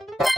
you